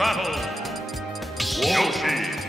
battle. Yoshi.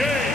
Game.